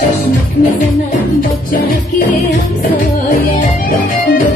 चमक में जमन बच्चा की हम सोया